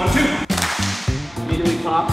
One, two. Immediately pop,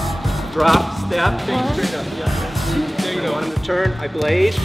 drop, step, take straight up. Yeah. There you go. On the turn, I blade,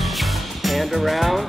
hand around,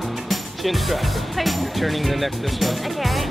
chin strap. You're turning the neck this way. Okay.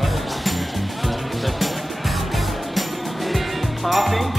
Popping,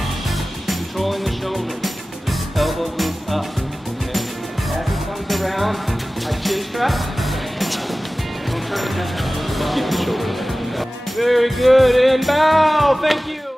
controlling the shoulders. Elbow loop up. Okay. As he comes around, I chin strap. Don't turn. Keep the shoulder. Very good. And bow. Thank you.